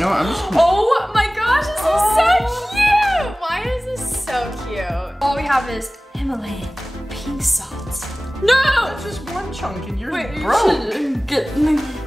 You know what, I'm just. Oh my gosh, this is so cute! Why is this so cute? All we have is Himalayan pink salt. No! That's just one chunk and you're Wait, broke. should get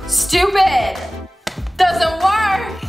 Stupid! Doesn't work!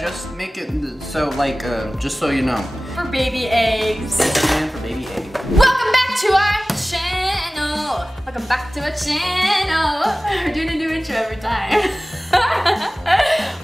Just make it so like, uh, just so you know. For baby eggs. And for baby egg. Welcome back to our channel. Welcome back to our channel. We're doing a new intro every time.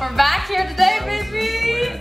We're back here today, baby.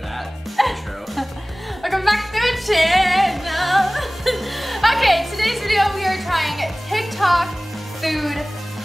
Welcome back to our channel. okay, today's video we are trying TikTok food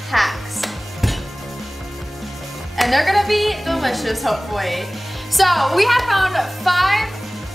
hacks. And they're gonna be delicious, hopefully. So we have found five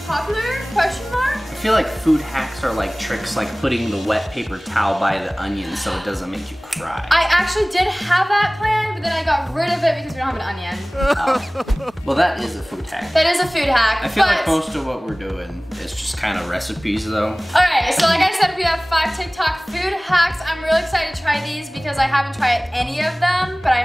popular question mark I feel like food hacks are like tricks like putting the wet paper towel by the onion so it doesn't make you cry. I actually did have that plan, but then I got rid of it because we don't have an onion. Oh. Well, that is a food hack. That is a food hack. I feel but, like most of what we're doing is just kind of recipes though. Alright, so like I said, we have five TikTok food hacks. I'm really excited to try these because I haven't tried any of them, but I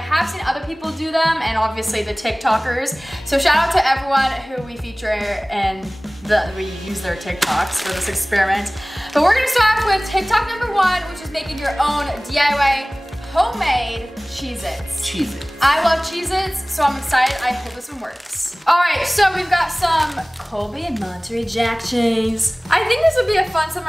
have seen other people do them and obviously the TikTokers. So shout out to everyone who we feature and the, we use their TikToks for this experiment. But we're gonna start off with TikTok number one, which is making your own DIY homemade Cheez-Its. Cheese it. I love Cheez-Its, so I'm excited. I hope this one works. All right, so we've got some Colby and Monterey Jack cheese. I think this would be a fun summer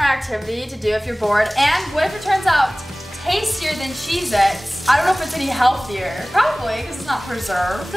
activity to do if you're bored. And what if it turns out tastier than Cheez-Its? I don't know if it's any healthier. Probably, because it's not preserved.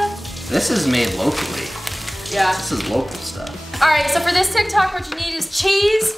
This is made locally. Yeah. This is local stuff. All right, so for this TikTok, what you need is cheese,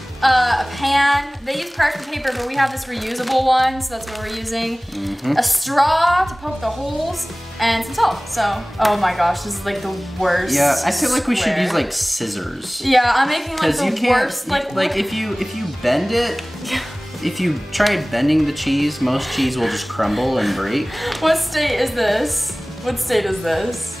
uh, a pan. They use parchment paper, but we have this reusable one, so that's what we're using. Mhm. A straw to poke the holes, and some salt. So, oh my gosh, this is like the worst. Yeah, I feel like we should use like scissors. Yeah, I'm making like the you can't, worst. Like, like if you if you bend it, if you try bending the cheese, most cheese will just crumble and break. what state is this? What state is this?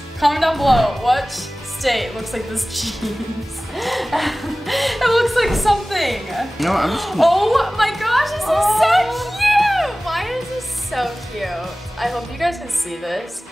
Comment down below. What state looks like this cheese? it looks like something. You know what? I'm just. Oh my gosh, this Oh. is so cute! Why is this so cute? I hope you guys can see this.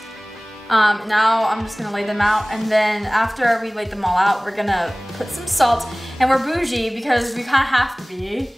Um, now I'm just gonna lay them out and then after we lay them all out, we're gonna put some salt and we're bougie because we kinda have to be.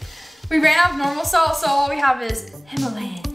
We ran out of normal salt, so all we have is Himalayan.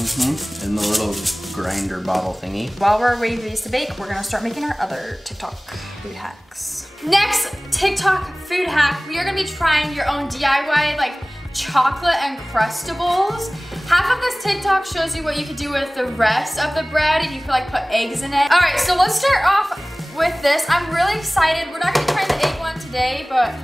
Mm-hmm. In the little grinder bottle thingy. While we're waiting for these to bake, we're gonna start making our other TikTok food hacks. Next TikTok food hack, we are gonna be trying your own DIY like chocolate and crustables. Half of this TikTok shows you what you could do with the rest of the bread and you could like put eggs in it. All right, so let's start off with this. I'm really excited. We're not gonna try the egg one today, but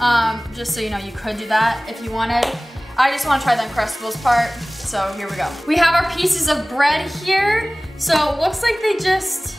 um, just so you know, you could do that if you wanted. I just wanna try the Uncrustables part, so here we go. We have our pieces of bread here. So it looks like they just,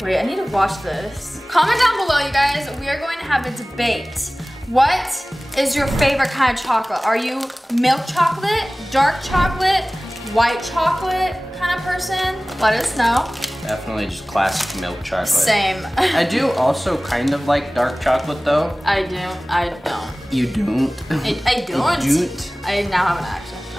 wait, I need to wash this. Comment down below, you guys. We are going to have a debate. What is your favorite kind of chocolate? Are you milk chocolate, dark chocolate, white chocolate kind of person? Let us know. Definitely just classic milk chocolate. Same. I do also kind of like dark chocolate though. I do, I don't. You don't. I, I don't. You don't. I now have an accent. Oh.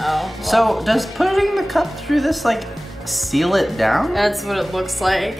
well. So does putting the cup through this like seal it down? That's what it looks like.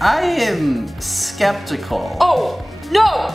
I am skeptical. Oh, no!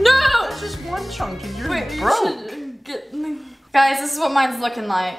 No! It's just one chunk and you're Wait, you broke. should get Guys, this is what mine's looking like.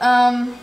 Um,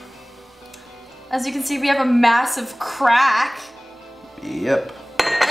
as you can see, we have a massive crack. Yep.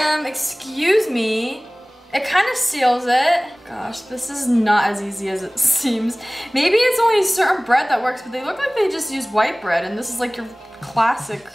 Um, excuse me. It kind of seals it. Gosh, this is not as easy as it seems. Maybe it's only certain bread that works, but they look like they just use white bread, and this is like your classic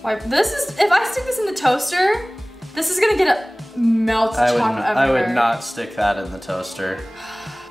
white. This is, if I stick this in the toaster, this is gonna get a melt I would, chocolate n- I everywhere. would not stick that in the toaster.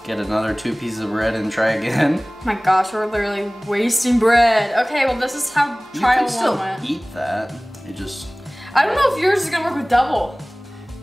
Get another two pieces of bread and try again. my gosh, we're literally wasting bread. Okay, well this is how You trial can still went. eat that. It just, I don't know if yours is gonna work with double.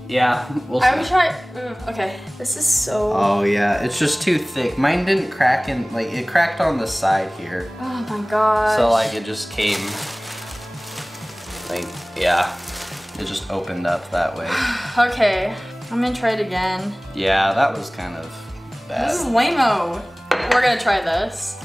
yeah, we'll I would try, mm, okay. This is so, Oh yeah, it's just too thick. Mine didn't crack in, like it cracked on the side here. oh my gosh. So like it just came, like, yeah, it just opened up that way. Okay, I'm gonna try it again. Yeah, that was kind of bad. This is lame-o. We're gonna try this.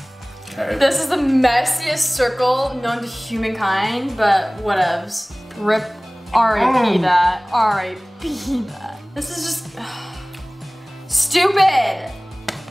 Okay. This is the messiest circle known to humankind, but whatevs. Rip R.I.P. Mm. that. R.I.P. that. This is just stupid.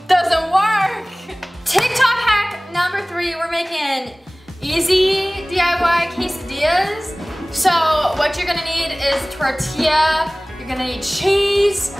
Doesn't work. TikTok hack number three, we're making easy DIY quesadillas. So what you're gonna need is tortilla, you're gonna need cheese,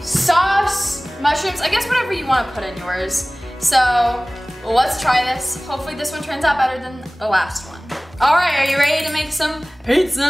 sauce, mushrooms, I guess whatever you wanna put in yours. So let's try this. Hopefully this one turns out better than the last one. All right, are you ready to make some pizza?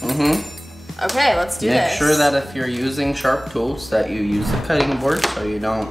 Mm-hmm. Okay, let's do Make this. sure that if you're using sharp tools that you use the cutting board so you don't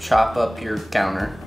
chop up your counter.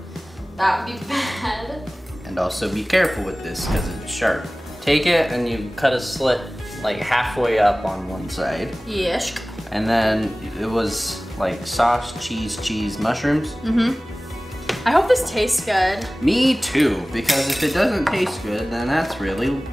That would be bad. And also be careful with this because it's sharp. Take it and you cut a slit like halfway up on one side. Yesh. And then it was like sauce, cheese, cheese, mushrooms. Mm-hmm. I hope this tastes good. Me too, because if it doesn't taste good, then that's really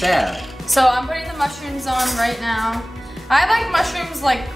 bad. So I'm putting the mushrooms on right now. I like mushrooms like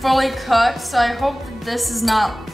fully cooked, so I hope this is not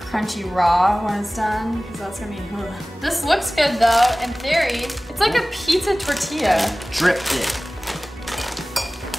crunchy raw when it's done, because that's gonna be, ugh. This looks good though, in theory. It's like a pizza tortilla. Dripped it.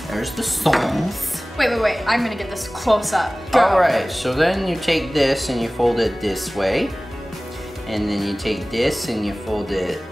There's the sauce. Wait, wait, wait, I'm gonna get this close up. Go. All right, so then you take this and you fold it this way. And then you take this and you fold it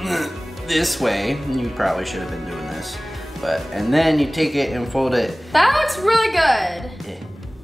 this way. You probably should have been doing this. But, and then you take it and fold it That looks really good. that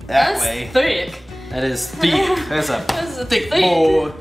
That's way. thick. That is thick. That's a This is thick thick. board.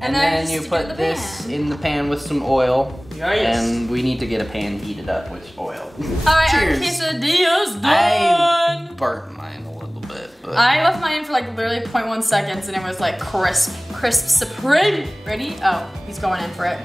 And And, then then you stick it in put this pan. in the pan with some oil. Yes. And we need to get a pan heated up with oil. All right, Cheers. our quesadilla's done. I done. burnt mine a little bit, but I left mine for like literally 0.1 seconds and it was like crisp, crisp supreme. Ready? Oh, he's going in for it.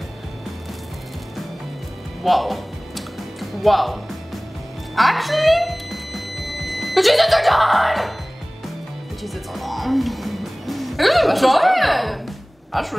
Whoa. Whoa. Actually, the Cheez-Its are done! The Cheez-Its are done. This is That's good! that's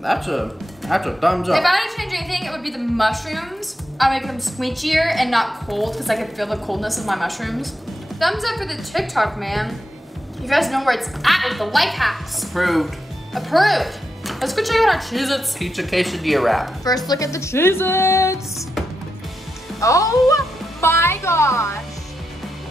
that's a, that's a that's a thumbs If. I had to change anything, it would be the mushrooms. I'll make them squeechier and not cold because I can feel the coldness of my mushrooms. Thumbs up for the TikTok, man. You guys know where it's at with the life hacks. Approved. Approved. Let's go check out our Cheez-Its. Pizza quesadilla wrap. First look at the Cheez-Its. Oh my gosh.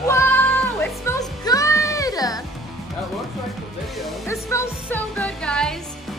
Whoa, it smells good. That looks like the video. This smells so good, guys.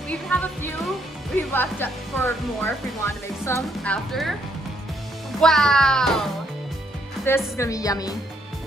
We even have a few we left up for more if we want to make some after. Wow. This is gonna be yummy.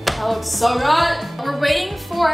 That looks so good. We're waiting for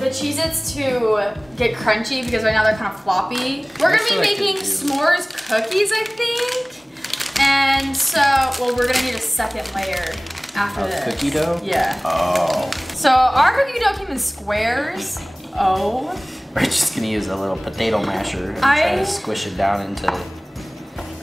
the Cheez-Its to get crunchy because right now they're kind of floppy. We're gonna be making s'mores cookies, I think. And so, well, we're gonna need a second layer after Of this. cookie dough? Yeah. Oh. So our cookie dough came in squares. Oh. We're just gonna use a little potato masher and I- try to squish it down into.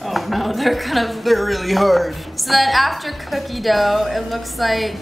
Oh no, they're kind of. They're really hard. So then after cookie dough, it looks like,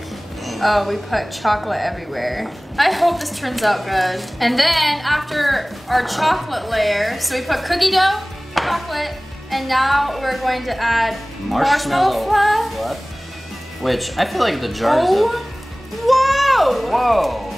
oh, we put chocolate everywhere. I hope this turns out good. And then after our chocolate layer, so we put cookie dough, chocolate, and now we're going to add marshmallow, fluff. fluff. Which I feel like the jars Oh, of. Whoa! whoa.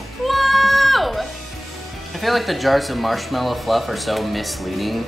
I feel like the jars of marshmallow fluff are so misleading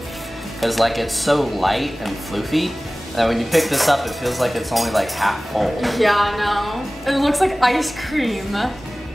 because like it's so light and floofy that when you pick this up, it feels like it's only like half full. Yeah, I know. It looks like ice cream.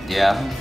Yeah.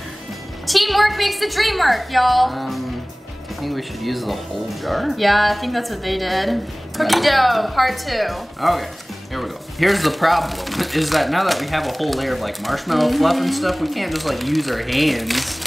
Teamwork makes the dream work, y'all. Um, I think we should use the whole jar. Yeah, I think that's what they did. Cookie dough, part two. Okay, here we go. Here's the problem, is that now that we have a whole layer of like marshmallow fluff and stuff, we can't just like use our hands.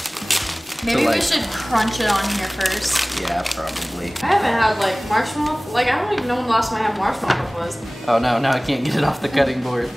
Maybe we should crunch it on here first. Yeah, probably. I haven't had like marshmallow, like I don't even know when the last time I had marshmallow was. Oh no, now I can't get it off the cutting board.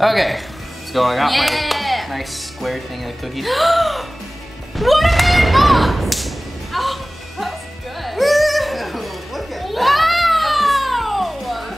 Okay, so I got Yeah. my nice square thing of cookies. what a man boss! Oh, that's good. Look at Wow!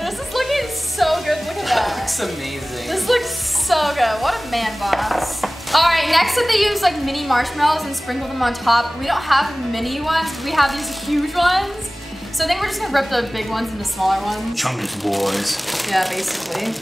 This is looking so good. Look at that. Looks amazing. This looks so good. What a man boss. All right, next up they use like mini marshmallows and sprinkle them on top. We don't have mini ones, we have these huge ones. So I think we're just gonna rip the big ones into smaller ones. Chungus boys. Yeah, basically.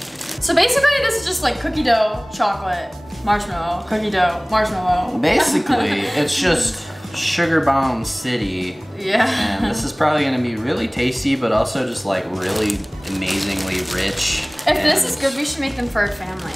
So basically this is just like cookie dough, chocolate, marshmallow, cookie dough, marshmallow. Basically, it's just Sugar Bomb City. Yeah. And this is probably gonna be really tasty, but also just like really amazingly rich. if this is good, we should make them for our family.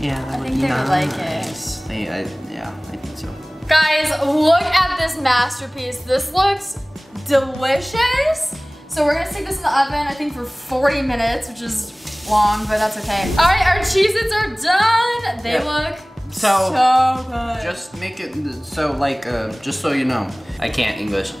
Yeah, that I would think be they would like it. They, I, yeah, I think so. Guys, look at this masterpiece. This looks delicious. So we're gonna stick this in the oven, I think for 40 minutes, which is long, but that's okay. All right, our Cheez-Its are done. They Yep. look So, so good. Just make it so like uh, just so you know, I can't English.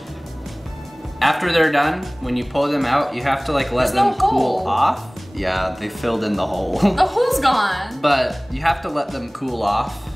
After they're done, when you pull them out, you have to like let There's no them cool off. Yeah, they filled in the hole. the hole's gone. but you have to let them cool off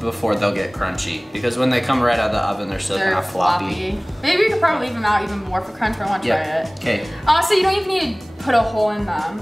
before they'll get crunchy. Because when they come right out of the oven, they're still They're kind of floppy. floppy. Maybe you could probably leave them out even more for crunch, but I want to try it. Okay. Honestly, you don't even need to put a hole in them.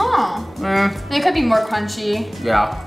Oh, Mm, they could be more crunchy. yeah.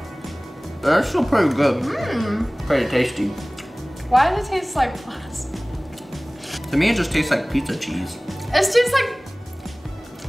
They're still pretty good. Mmm. Pretty tasty. Why does it taste like plastic? To me, it just tastes like pizza cheese. It tastes like,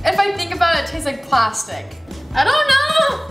if I think about it, it tastes like plastic. I don't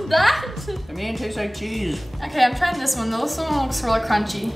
know that. To me, it tastes like cheese. Okay, I'm trying this one. This one looks really crunchy.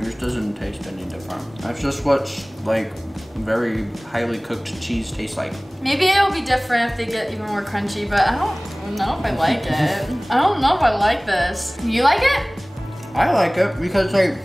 Yours doesn't taste any different. That's just what like very highly cooked cheese tastes like. Maybe it'll be different if they get even more crunchy, but I don't know if I like it. I don't know if I like this. You like it? I like it because like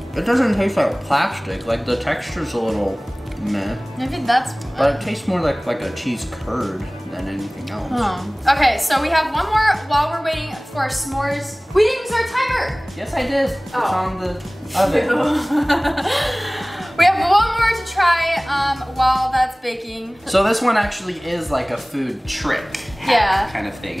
it doesn't taste like plastic. Like the texture's a little meh, Maybe that's. but it tastes more like like a cheese curd than anything else. Oh. Okay, so we have one more while we're waiting for our s'mores. We didn't even start timer. Yes, I did. It's Oh. on the oven. we have one more to try um, while that's baking. so this one actually is like a food trick Yeah. kind of thing.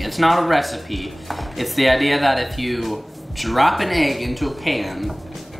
It's not a recipe. It's the idea that if you drop an egg into a pan,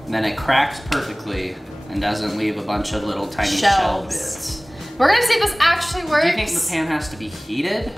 then it cracks perfectly and doesn't leave a bunch of little tiny shell Shells. bits. We're gonna see if this actually works. Do you think the pan has to be heated?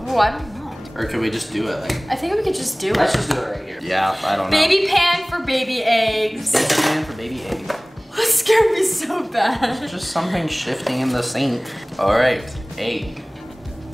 Oh, I don't know. Or could we just do it like I think we could just do it. Let's just do it right here. Yeah, I don't know. Baby pan for baby eggs. Baby pan for baby egg. That scared me so bad. Just something shifting in the sink. All right, egg.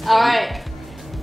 All right.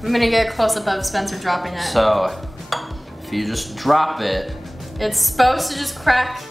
I'm gonna get a close up of Spencer dropping it. So, if you just drop it, It's supposed to just crack.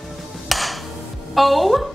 Oh.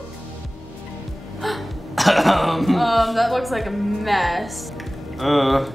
um, that looks like a mess. uh,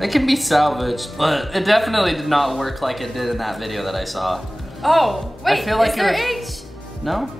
it can be salvaged, but it definitely did not work like it did in that video that I saw. Oh, wait, feel like is there it eggs? No?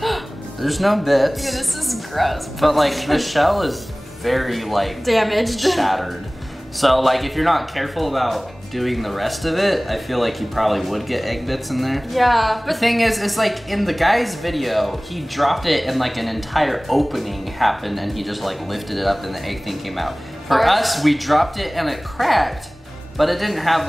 There's no bits. Yeah, this is gross. but like the shell is very like Damaged. shattered. So like if you're not careful about doing the rest of it, I feel like you probably would get egg bits in there. Yeah, The thing is, it's like in the guy's video, he dropped it and like an entire opening happened and he just like lifted it up and the egg thing came out. For Alright. us, we dropped it and it cracked, but it didn't have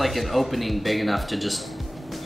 like an opening big enough to just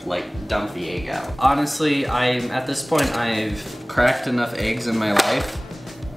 like dump the egg out. Honestly, I'm at this point I've cracked enough eggs in my life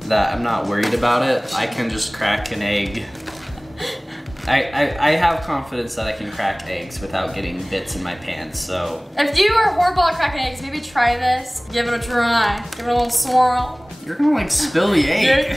that I'm not worried about it. I can just crack an egg. I, I, I have confidence that I can crack eggs without getting bits in my pants, so if you are horrible at cracking eggs, maybe try this. Give it a try. Give it a little swirl. you're gonna like spill the egg.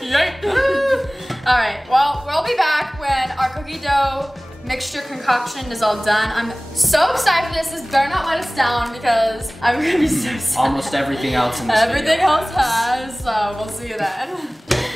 Yikes. all right, well, we'll be back when our cookie dough mixture concoction is all done. I'm so excited for this. This better not let us down because I'm gonna be so sad. Almost everything else in this Everything video. else has, so we'll see you then.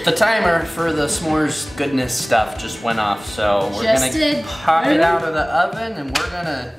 The timer for the s'mores goodness stuff just went off, so we're Just gonna did. pop it out of the oven and we're gonna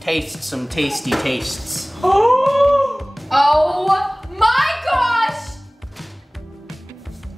taste some tasty tastes. Oh Oh my gosh!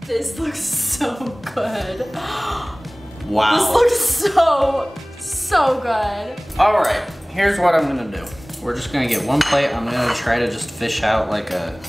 This looks so good. Wow. This looks so, so good. All right, here's what I'm gonna do. We're just gonna get one plate. I'm gonna try to just fish out like a,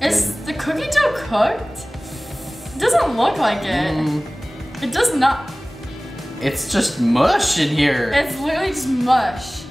Is the cookie dough cooked? It doesn't look like it. mm, It does not. it's just mush in here. It's literally just mush.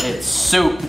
It's soup.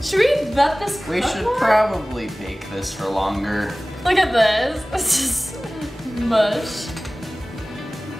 Should we let this cook We should more? probably bake this for longer. Look at this. It's just mush.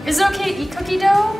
Is it okay to eat cookie dough?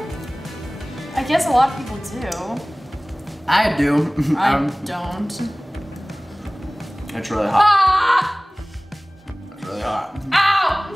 I guess a lot of people do. I do. I Um, don't. it's really hot. Ah! It's really hot. Ow!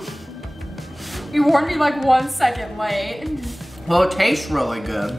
You warned me like one second late. Well, it tastes really good.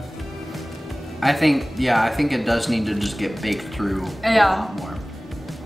I think, yeah, I think it does need to just get baked through Yeah. a lot more.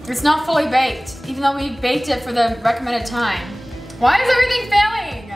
It's not fully baked, even though we baked it for the recommended time. Why is everything failing?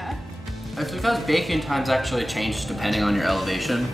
It's because baking times actually change depending on your elevation.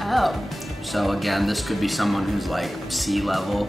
Oh. So again, this could be someone who's like sea level,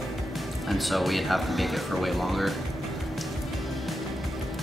and so we'd have to bake it for way longer.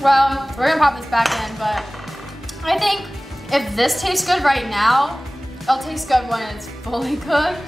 Well, we're gonna pop this back in, but I think if this tastes good right now, it'll taste good when it's fully cooked.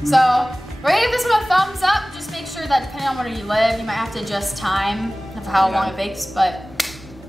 Hmm. So we're gonna give this one a thumbs up. Just make sure that depending on where you live, you might have to adjust time of how Yeah. long it bakes. But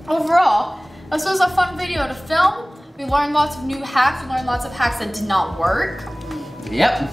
overall, this was a fun video to film. We learned lots of new hacks. We learned lots of hacks that did not work. Yep.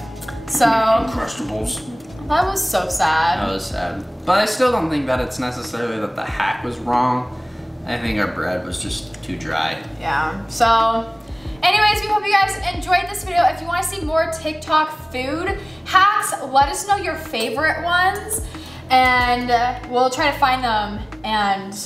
So Uncrustables. That was so sad. That was sad. But I still don't think that it's necessarily that the hack was wrong. I think our bread was just too dry. Yeah. So, anyways, we hope you guys enjoyed this video. If you want to see more TikTok food hacks, let us know your favorite ones, and uh, we'll try to find them and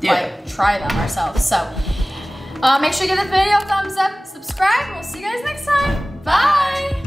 Yeah. like try them ourselves. So, uh, make sure you give this video a thumbs up, subscribe, and we'll see you guys next time. Bye.